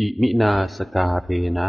อิมินาสกาเรนะ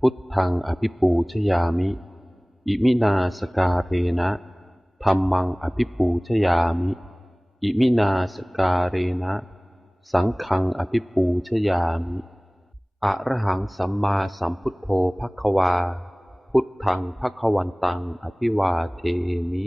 พุทธังอภิปูชยามิ อิมินาสกาเรนะธรรมังอภิปูชยามิ อิมินาสกาเรนะ สังฆังอภิปูชยามิอะระหังสัมมาสัมพุทโธภควา พุทธังภควันตัง อภิวาเทมิ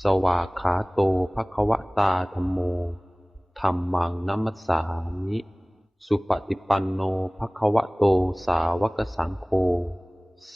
สวาขาโตภควตาธรรมโมธรรมังนัมสสามิ สุปฏิปันโนภควะโตสาวกสังโฆ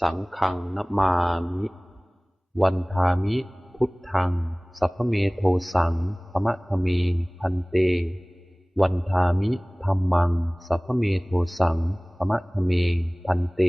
สังฆังนมามิ วันทามิ พุทธัง สัพพเมโทสังธรรมะทเม พันเต วันทามิธรรมัง สัพพเมโทสังธรรมะทเม พันเต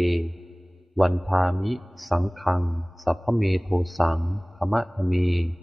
วันทามิ สังฆัง สัพพเมโทสังธรรมะทเม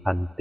พันเต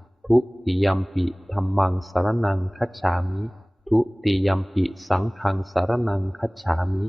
ทุติยัมปิธัมมังสารณังคัจฉามิ ทุติยัมปิสังฆังสารณังคัจฉามิ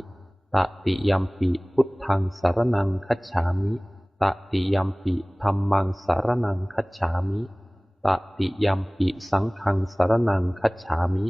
ตติยัมปิพุทธังสารณังคัจฉามิตติยัมปิธัมมังสารณังคัจฉามิตติยัมปิสังฆังสารณังคัจฉามิ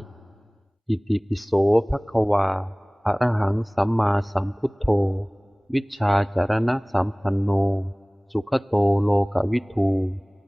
อิติปิโสภควาอระหังสัมมาสัมพุทโธ วิชาจารณะสัมปันโน สุขโตโลกวิทู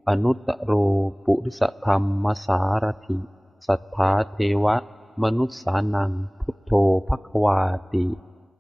อนุตตโรปุริสธรรมมสารถิ สัทธาเทวะ มนุษสานัง พุทโธภควาติ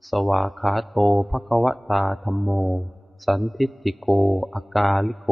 สวาขาโตภควตาธรรมโม สันทิฏฐิโก อากาลิโก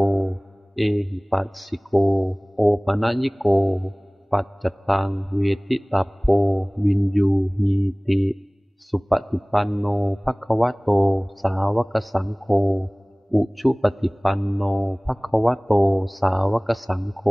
เอหิปัสสิโก โอปะนยิโก ปัจจตังเวทิตาโพ วินยูหีติ สุปฏิปันโนภควโต สาวกสังโฆ อุชุปฏิปันโนภควโต สาวกสังโฆ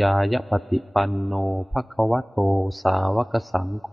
ยายปฏิปันโนภควโต สาวกสังโฆ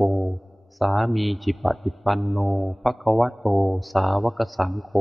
สามีจิปฏิปันโนภควโต สาวกสังโฆ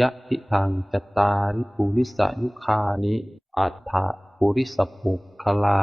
ยะทิทางจตาริปุริสยุคานิอัฏฐปุริสปุคลา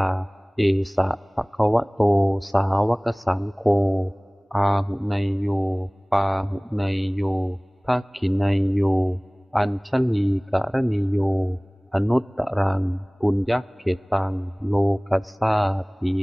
เอสะภะคะวะโต สาวกสังโฆ อาหุไนโย ปาหุไนโยทักขิไนโย อัญชลีกะระนิโย อนุตตรัง ปุญญเขตัง โลกัสสาติ